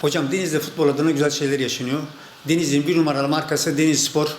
Hocam Deniz'de futbol adına güzel şeyler yaşanıyor. Deniz'in bir numaralı markası Deniz Spor e,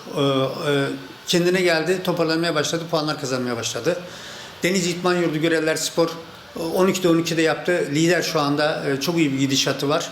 e, kendine geldi, toparlanmaya başladı, puanlar kazanmaya başladı. Deniz İtman Yurdu Görevler Spor e, 12'de 12'de yaptı. Lider şu anda çok iyi bir gidişatı var.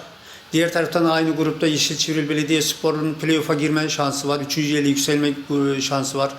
Diğer taraftan aynı grupta Yeşil Çivril Belediye Spor'un playoff'a girme şansı var. Üçüncü ele yükselme şansı var.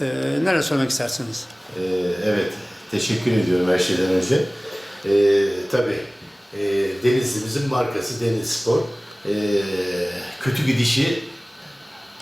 E, neler söylemek istersiniz? Ee, evet, teşekkür ediyorum her şeyden önce. Ee, tabii e, Denizli'mizin markası Deniz Spor. Ee, kötü gidişi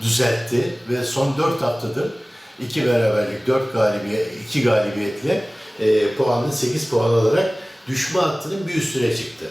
düzeltti ve son 4 haftadır iki beraberlik, 4 galibiyet, 2 galibiyetle e, puanını 8 puan alarak düşme hattının bir üstüne çıktı.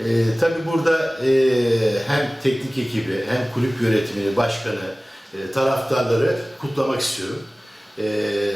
Ee, tabii burada e, hem teknik ekibi, hem kulüp yönetimini, başkanı, e, taraftarları kutlamak istiyorum. Ee,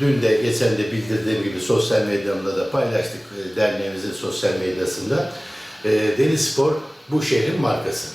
dün de geçen de bildirdiğim gibi sosyal medyamda da paylaştık e, derneğimizin sosyal medyasında. E, Deniz Spor bu şehrin markası.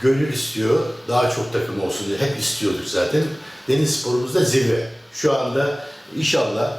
Gönül istiyor, daha çok takım olsun diye hep istiyorduk zaten. Deniz Spor'umuzda zirve. Şu anda inşallah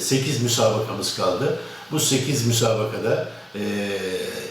8 müsabakamız kaldı. Bu 8 müsabakada e,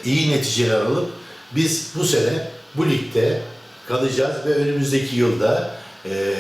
iyi neticeler alıp biz bu sene bu ligde kalacağız ve önümüzdeki yılda e,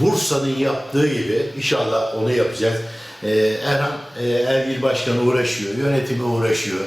Bursa'nın yaptığı gibi inşallah onu yapacağız. Ee, Erhan e, Ergil Başkanı uğraşıyor, yönetimi uğraşıyor.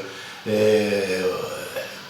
Ee,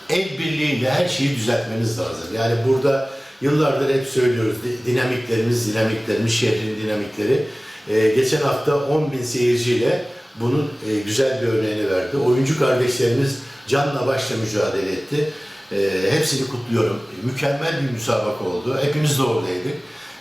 el birliğiyle her şeyi düzeltmeniz lazım. Yani burada yıllardır hep söylüyoruz di- dinamiklerimiz, dinamiklerimiz, şehrin dinamikleri. Ee, geçen hafta 10 bin seyirciyle bunun e, güzel bir örneğini verdi. Oyuncu kardeşlerimiz canla başla mücadele etti. Ee, hepsini kutluyorum. Mükemmel bir müsabaka oldu. Hepimiz de oradaydık.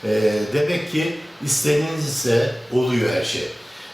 Ee, demek ki istenilirse oluyor her şey.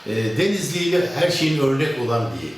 Ee, Denizli ile her şeyin örnek olan değil.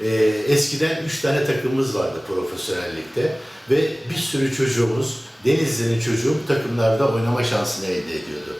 Ee, eskiden üç tane takımımız vardı profesyonellikte ve bir sürü çocuğumuz, Denizli'nin çocuğu takımlarda oynama şansını elde ediyordu.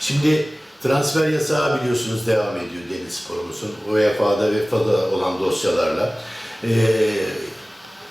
Şimdi transfer yasağı biliyorsunuz devam ediyor Deniz Spor'umuzun. UEFA'da ve FA'da olan dosyalarla. Ee,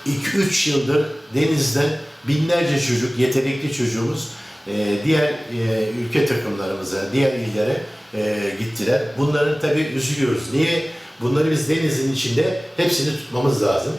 2-3 yıldır denizden binlerce çocuk, yetenekli çocuğumuz e, diğer e, ülke takımlarımıza, diğer illere e, gittiler. Bunların tabii üzülüyoruz. Niye? Bunları biz denizin içinde hepsini tutmamız lazım.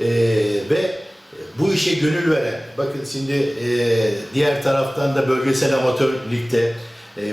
E, ve bu işe gönül veren, bakın şimdi e, diğer taraftan da bölgesel amatör ligde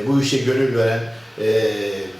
bu işe gönül veren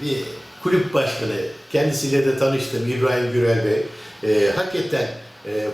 bir kulüp başkanı, kendisiyle de tanıştım İbrahim Gürel Bey. E, hakikaten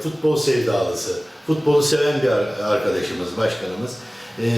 futbol sevdalısı, futbolu seven bir ar- arkadaşımız, başkanımız. E,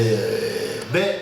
ve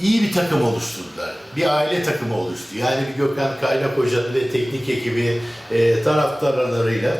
iyi bir takım oluşturdular. Bir aile takımı oluştu. Yani bir Gökhan Kaynak Hoca'nın ve teknik ekibi, e, taraftarlarıyla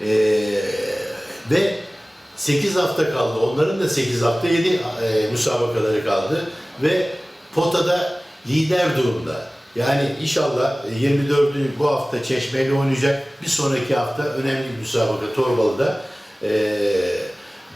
e, ve 8 hafta kaldı. Onların da 8 hafta 7 e, müsabakaları kaldı ve potada lider durumda. Yani inşallah e, 24. bu hafta Çeşme'yle oynayacak. Bir sonraki hafta önemli bir müsabaka Torbalı'da. E,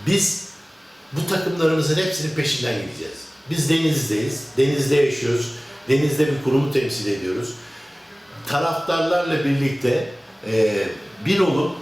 biz bu takımlarımızın hepsinin peşinden gideceğiz. Biz denizdeyiz. Denizde yaşıyoruz. Denizde bir kurumu temsil ediyoruz. Taraftarlarla birlikte e, bir olup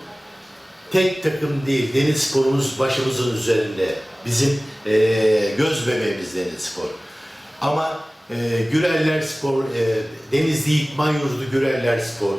tek takım değil, Deniz Spor'umuz başımızın üzerinde. Bizim e, göz bebeğimiz Deniz Spor. Ama e, Güreller Spor, e, Denizli İkman Yurdu Güreller Spor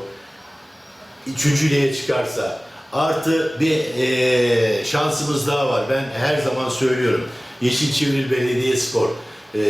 üçüncülüğe çıkarsa artı bir e, şansımız daha var. Ben her zaman söylüyorum. Yeşil Çivril Belediye Spor e,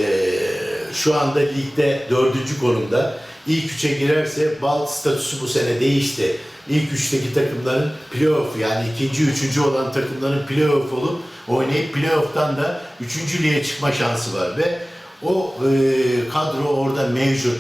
şu anda ligde dördüncü konumda. İlk üçe girerse bal statüsü bu sene değişti. İlk üçteki takımların playoff yani ikinci, üçüncü olan takımların playoff olup oynayıp playoff'tan da üçüncülüğe çıkma şansı var ve o e, kadro orada mevcut.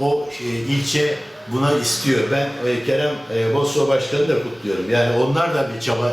O e, ilçe buna istiyor. Ben e, Kerem e, Bosro Başkanı da kutluyorum. Yani onlar da bir çaba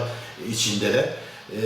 içindeler. E,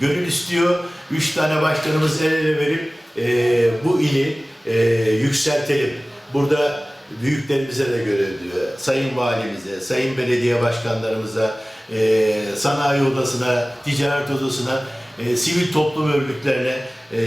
gönül istiyor. Üç tane başkanımız el ele verip e, bu ili e, yükseltelim. Burada büyüklerimize de görev diyor. Sayın Valimize, Sayın Belediye Başkanlarımıza, e, Sanayi Odası'na, Ticaret Odası'na, e, sivil toplum örgütlerine, e,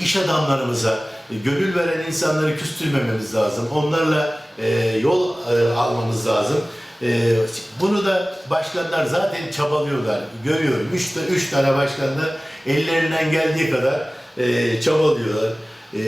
iş adamlarımıza, gönül veren insanları küstürmememiz lazım. Onlarla e, yol e, almamız lazım. E, bunu da başkanlar zaten çabalıyorlar. Görüyorum. Üç, üç tane başkan da ellerinden geldiği kadar e, çabalıyorlar. E,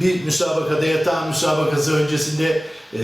bir müsabakada yatağın müsabakası öncesinde e,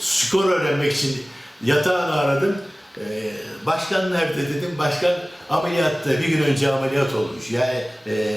skor öğrenmek için Yatağını aradım. Ee, başkan nerede dedim. Başkan ameliyatta bir gün önce ameliyat olmuş. Yani ee,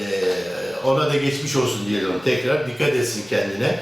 ona da geçmiş olsun diyelim tekrar. Dikkat etsin kendine.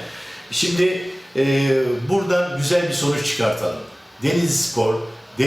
Şimdi ee, buradan güzel bir sonuç çıkartalım. Denizli Spor, e,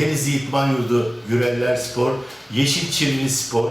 Denizli İtman Yurdu, Güreller Spor, Yeşil Çivili Spor,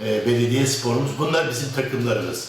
e, Belediye Sporumuz bunlar bizim takımlarımız.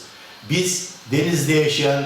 Biz Denizli'de yaşayan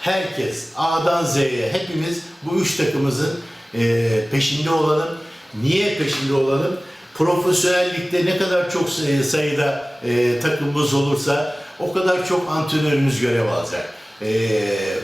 herkes A'dan Z'ye hepimiz bu üç takımımızın e, peşinde olalım. Niye peşinde olalım? Profesyonellikte ne kadar çok say- sayıda e, takımımız olursa o kadar çok antrenörümüz görev alacak. E,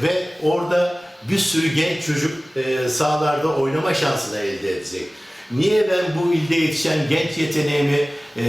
ve orada bir sürü genç çocuk e, sahalarda oynama şansını elde edecek. Niye ben bu ilde yetişen genç yeteneğimi e,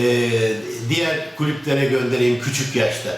diğer kulüplere göndereyim küçük yaşta?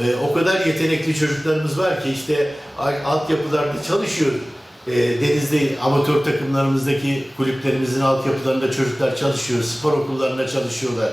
Ee, o kadar yetenekli çocuklarımız var ki işte altyapılarda çalışıyor. Ee, Denizli amatör takımlarımızdaki kulüplerimizin altyapılarında çocuklar çalışıyor, spor okullarında çalışıyorlar.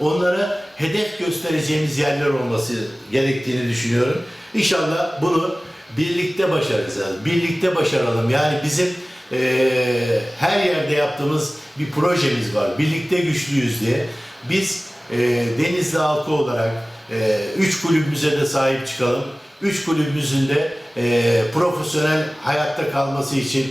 Onlara hedef göstereceğimiz yerler olması gerektiğini düşünüyorum. İnşallah bunu birlikte başaracağız. Birlikte başaralım. Yani bizim eee, her yerde yaptığımız bir projemiz var. Birlikte güçlüyüz diye. Biz eee, Denizli halkı olarak eee, üç kulübümüze de sahip çıkalım. Üç kulübümüzün de eee, profesyonel hayatta kalması için,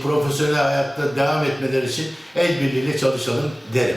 profesyonel hayatta devam etmeleri için el birliğiyle çalışalım derim.